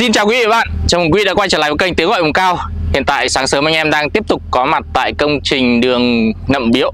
Xin chào quý vị và bạn, chào mừng quý vị đã quay trở lại với kênh Tiếng Gọi Vùng Cao. Hiện tại sáng sớm anh em đang tiếp tục có mặt tại công trình đường Nậm biếu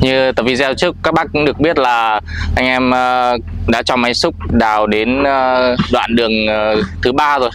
Như tập video trước các bác cũng được biết là anh em ờ, đã cho máy xúc đào đến ờ, đoạn đường ờ, thứ ba rồi.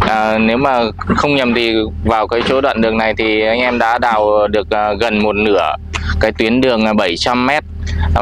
À, Nếu mà không nhầm thì vào cái chỗ đoạn đường này thì anh em đã đào được gần một nửa cái tuyến đường 700m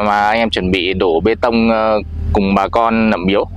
mà anh em chuẩn bị đổ bê tông cùng bà con Nậm Biếu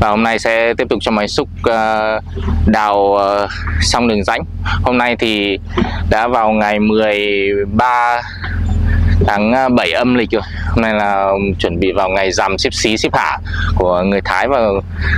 và hôm nay sẽ tiếp tục cho máy xúc ờ, đào ờ, xong đường rãnh. Hôm nay thì đã vào ngày 13 tháng ờ, 7 âm lịch rồi. Hôm nay là chuẩn bị vào ngày rằm xếp xí xếp hạ của người Thái và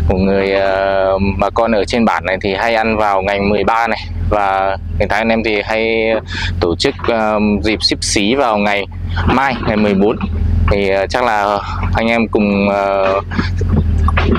của người uh, bà con ở trên bản này thì hay ăn vào ngày 13 này. Và người Thái anh em thì hay tổ chức uh, dịp xếp xí vào ngày mai ngày 14 thì uh, chắc là anh em cùng uh,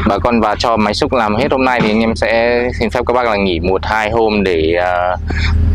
bà con và cho máy xúc làm hết. Hôm nay thì anh em sẽ xin phép các bác là nghỉ một hai hôm để uh,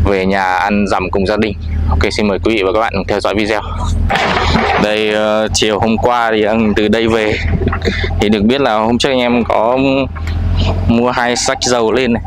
về nhà ăn rằm cùng gia đình. Ok xin mời quý vị và các bạn theo dõi video. Đây uh, chiều hôm qua thì anh từ đây về. Thì được biết là hôm trước anh em có mua hai sách dầu lên này.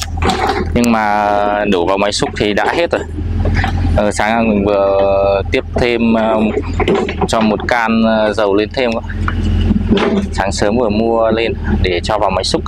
Nhưng mà đổ vào máy xúc thì đã hết rồi. Ờ, sáng mình vừa tiếp thêm uh, cho một can uh, dầu lên thêm sáng sớm vừa mua lên để cho vào máy xúc.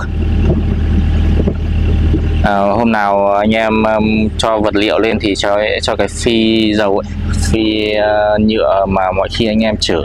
À, hôm nào anh em um, cho vật liệu lên thì cho cho cái phi dầu ấy, phi uh, nhựa mà mọi khi anh em chở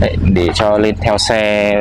đấy, để cho lên theo xe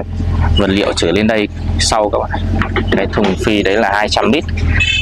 vật liệu chở lên đây sau các bạn cái thùng phi đấy là 200 lít.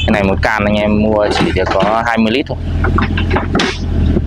Cái này một can anh em mua chỉ được có 20 lít thôi.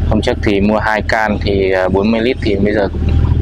Hôm trước thì mua hai can thì uh, 40 lít thì bây giờ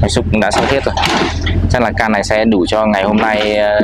máy xúc cũng đã xong hết rồi. Chắc là can này sẽ đủ cho ngày hôm nay ờ,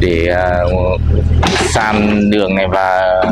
để ờ, san đường này và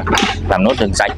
làm nốt đường rạch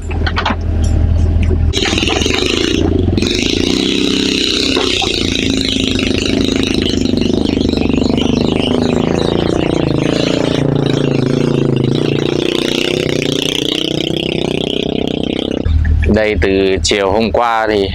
đây, từ chiều hôm qua thì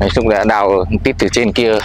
máy xúc đã đào tít từ trên kia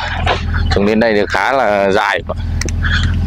xuống đến đây được khá là dài.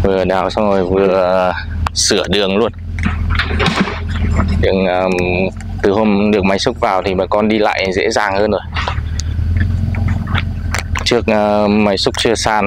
Vừa đào xong rồi vừa à, sửa đường luôn. Đường um, từ hôm được máy xúc vào thì bà con đi lại dễ dàng hơn rồi. Trước uh, máy xúc chưa san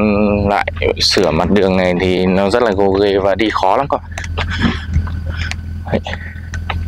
lại sửa mặt đường này thì nó rất là gồ ghề và đi khó lắm con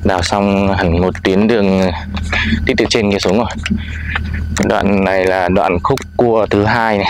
đào xong hẳn một tuyến đường đi từ trên kia xuống rồi. Đoạn này là đoạn khúc cua thứ hai này.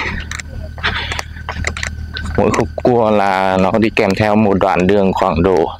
Mỗi khúc cua là nó đi kèm theo một đoạn đường khoảng độ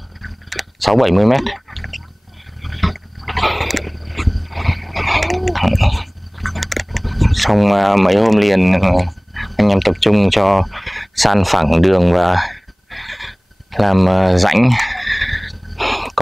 6 70 mét. Xong à, mấy hôm liền à, anh em tập trung cho san phẳng đường và làm uh, rãnh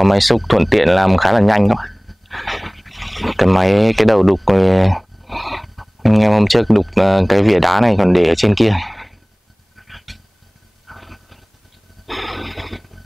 có máy xúc thuận tiện làm khá là nhanh đó. Cái máy, cái đầu đục ừ, anh em hôm trước đục ờ, cái vỉa đá này còn để ở trên kia.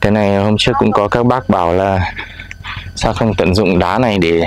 Cái này hôm trước cũng có các bác bảo là sao không tận dụng đá này để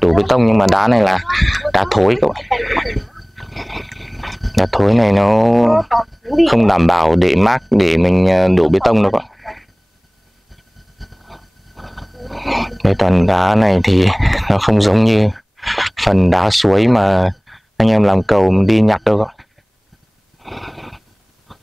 đổ bê tông, nhưng mà đá này là đá thối các bạn. Đá thối này nó không đảm bảo để mát để mình ờ, đổ bê tông đâu các bạn. Cái toàn đá này thì nó không giống như phần đá suối mà anh em làm cầu đi nhặt đâu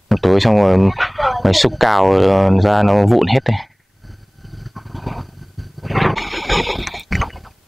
các tối xong rồi máy xúc cào ra nó vụn hết này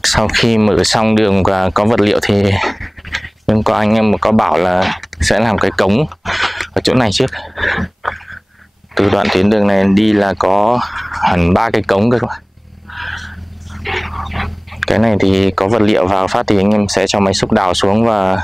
sau khi mở xong đường và có vật liệu thì nhưng có anh em có bảo là sẽ làm cái cống ở chỗ này trước. Từ đoạn tuyến đường này đi là có hẳn ba cái cống cơ các bạn cái này thì có vật liệu vào phát thì anh em sẽ cho máy xúc đào xuống và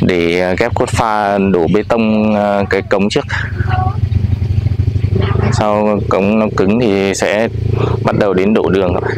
để à, ghép cốt pha đổ bê tông à, cái cống trước sau cống nó cứng thì sẽ bắt đầu đến đổ đường các bạn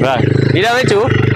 Vâng, đi đâu đấy chú?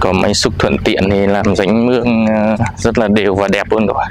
Có máy xúc thuận tiện thì làm rãnh mương ờ, rất là đều và đẹp luôn rồi.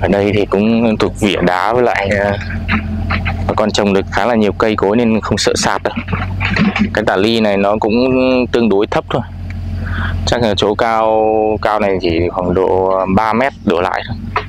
Ở đây thì cũng thuộc vỉa đá với lại ờ, bà con trồng được khá là nhiều cây cối nên không sợ sạt đâu. Cái tả ly này nó cũng tương đối thấp thôi. Chắc là chỗ cao cao này chỉ khoảng độ 3 mét đổ lại thôi.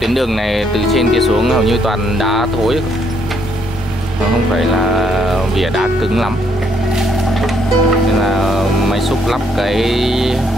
Tuyến đường này từ trên kia xuống hầu như toàn đá thối. Nó không phải là vỉa đá cứng lắm. Nên là máy xúc lắp cái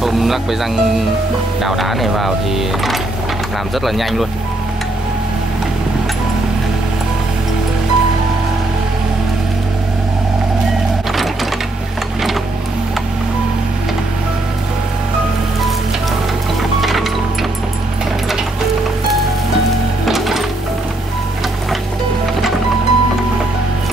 hôm lắp cái răng đào đá này vào thì làm rất là nhanh luôn.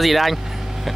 Có gì đây anh?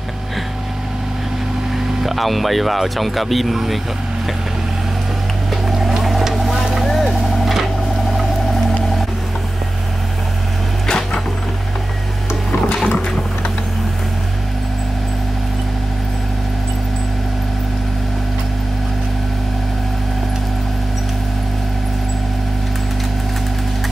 Có ong bay vào trong cabin này không?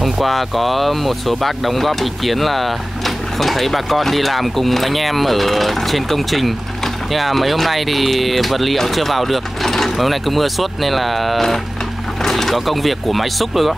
Hôm qua có một số bác đóng góp ý kiến là không thấy bà con đi làm cùng anh em ở trên công trình. Nhưng mà mấy hôm nay thì vật liệu chưa vào được. Mấy hôm nay cứ mưa suốt nên là chỉ có công việc của máy xúc thôi đó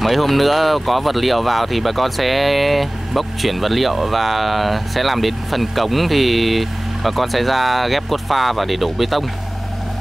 Mấy hôm nữa có vật liệu vào thì bà con sẽ bốc chuyển vật liệu và sẽ làm đến phần cống thì bà con sẽ ra ghép cốt pha và để đổ bê tông.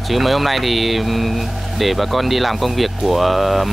Chứ mấy hôm nay thì để bà con đi làm công việc của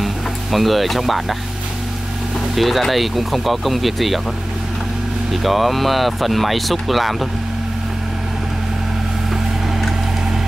mọi người ở trong bản đã. Chứ ra đây cũng không có công việc gì cả thôi chỉ có phần máy xúc làm thôi.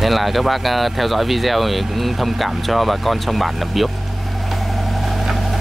Nên là các bác ờ, theo dõi video thì cũng thông cảm cho bà con trong bản làm biếu.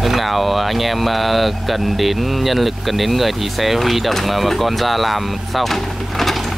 Lúc nào anh em ờ, cần đến nhân lực, cần đến người thì sẽ huy động ờ, bà con ra làm sau.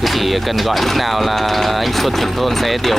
Cứ chỉ cần gọi lúc nào là anh Xuân trưởng thôn sẽ điều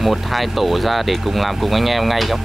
một, hai tổ ra để cùng làm cùng anh em ngay không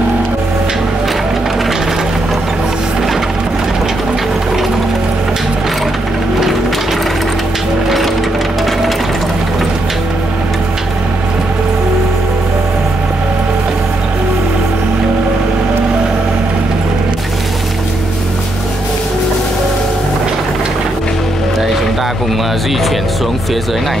xuống phía dưới này.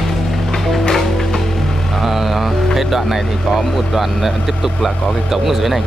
À, hết đoạn này thì có một đoạn tiếp tục là có cái cống ở dưới này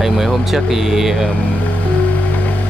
đây mấy hôm trước thì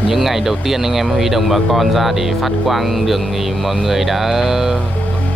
những ngày đầu tiên anh em huy động bà con ra để phát quang đường thì mọi người đã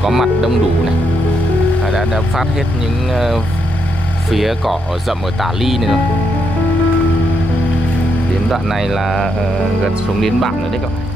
có mặt đông đủ này. Đã đã phát hết những ờ, phía cỏ rậm ở tả ly này rồi. Đến đoạn này là ờ, gần xuống đến bạn rồi đấy các bạn.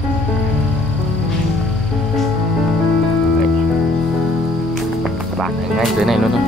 Bản ngay dưới này luôn thôi.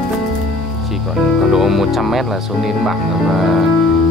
Chỉ còn còn độ 100 mét là xuống đến bản rồi và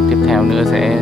tiếp theo nữa sẽ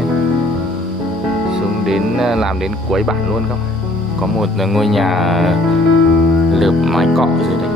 xuống đến ờ, làm đến cuối bản luôn các bạn. Có một ngôi nhà lợp mái cọ dưới đây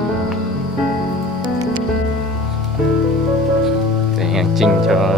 để hành trình cho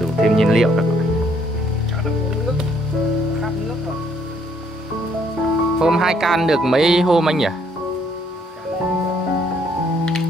đủ thêm nhiên liệu các bạn. Hôm hai can được mấy hôm anh nhỉ?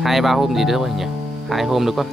Hai, ba hôm gì nữa thôi nhỉ? Hai hôm được không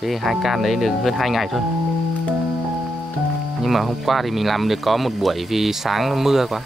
thế hai can đấy được hơn hai ngày thôi. Nhưng mà hôm qua thì mình làm được có một buổi vì sáng nó mưa quá.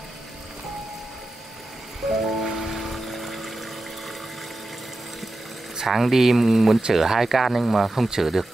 Sáng đi muốn chở hai can nhưng mà không chở được.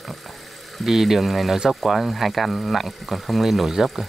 Đi đường này nó dốc quá, hai can nặng còn không lên nổi dốc cơ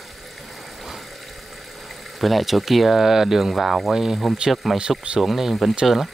với lại chỗ kia đường vào hôm trước máy xúc xuống nên vẫn trơn lắm.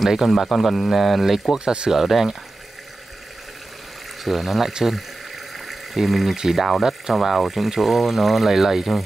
Đấy, còn bà con còn à, lấy cuốc ra sửa ở đây anh ạ. Sửa nó lại trơn. Thì mình chỉ đào đất cho vào những chỗ nó lầy lầy thôi.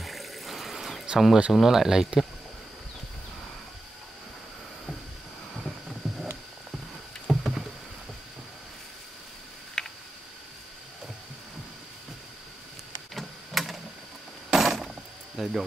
Xong mưa xuống nó lại lầy tiếp.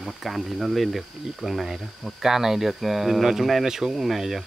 Một can thì nó lên được ít bằng này đó. Một can này được uh... nó trong này nó xuống bằng này rồi.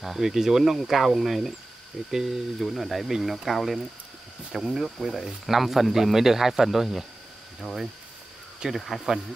À. Vì cái rốn nó cũng cao bằng này đấy. Cái cái rốn ở đáy bình nó cao lên đấy. Chống nước với lại 5 phần thì mới được hai phần thôi nhỉ. Thôi. Chưa được hai phần. Ấy.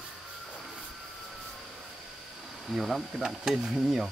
Nhiều lắm, cái đoạn trên mới nhiều.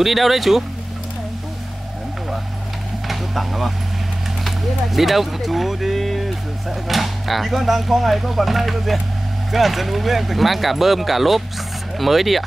Chú đi đâu đấy chú? Đi đâu? Chú đi À. Con đang có ngày có này có gì? Mang cả bơm cả lốp mới đi ạ.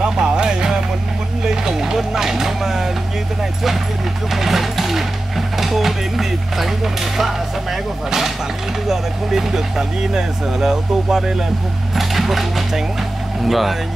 Đang bảo ấy muốn muốn lấy đủ hơn này nhưng mà như thế này trước kia thì trước này tránh gì ô tô đến thì tránh còn xạ xe máy còn phải lắp tản ly bây giờ là không đến được tản ly này sợ là ô tô qua đây là không không có chú tránh. Nhưng Vâng. mà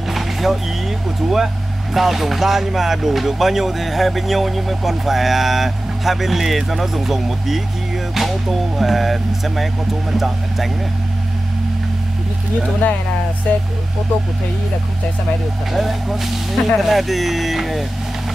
theo ý của chú ấy đào rộng ra nhưng mà đổ được bao nhiêu thì hai bên nhiêu nhưng mà còn phải à, hai bên lề cho nó rộng rộng một tí khi có ô tô và xe máy có chỗ mà chọn tránh đấy như, chỗ này là xe ô tô của thầy là không tránh xe máy được. Đấy, đấy có như thế này thì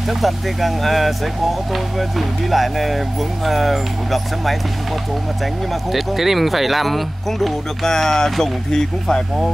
chắc chắn thì càng à, sẽ có ô tô dụ đi lại này vướng à, gặp xe máy thì cũng có chỗ mà tránh. Nhưng mà không Thế, không, thế thì mình phải không, làm không đủ được à, rộng thì cũng phải có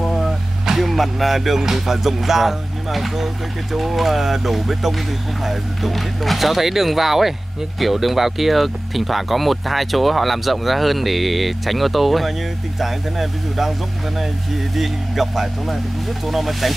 như mặt à, đường thì phải rộng ra thôi. Nhưng mà cái, cái, cái chỗ à, đổ bê tông thì không phải đổ hết đâu. Cháu thấy đường vào ấy, như kiểu đường vào kia thỉnh thoảng có một hai chỗ họ làm rộng ra hơn để tránh ô tô nhưng mà ấy. như tình trạng như thế này ví dụ đang dốc thế này thì đi gặp phải chỗ này thì không biết chỗ nào mà tránh.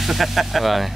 Vâng.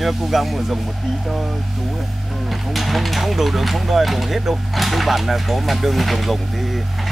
Nhưng mà cố gắng mở rộng một tí cho chú này Ừ, không không không đổ được không đòi đổ hết đâu cơ bản là có mặt đường rộng rộng thì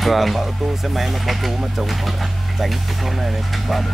Vâng. phải ô tô xe máy mà có chỗ mà trồng có thể tránh cái chỗ này này không qua được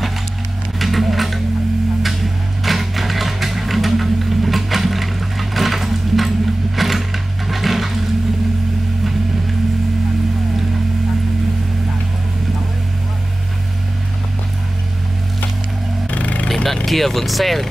Đến đoạn kia vướng xe rồi.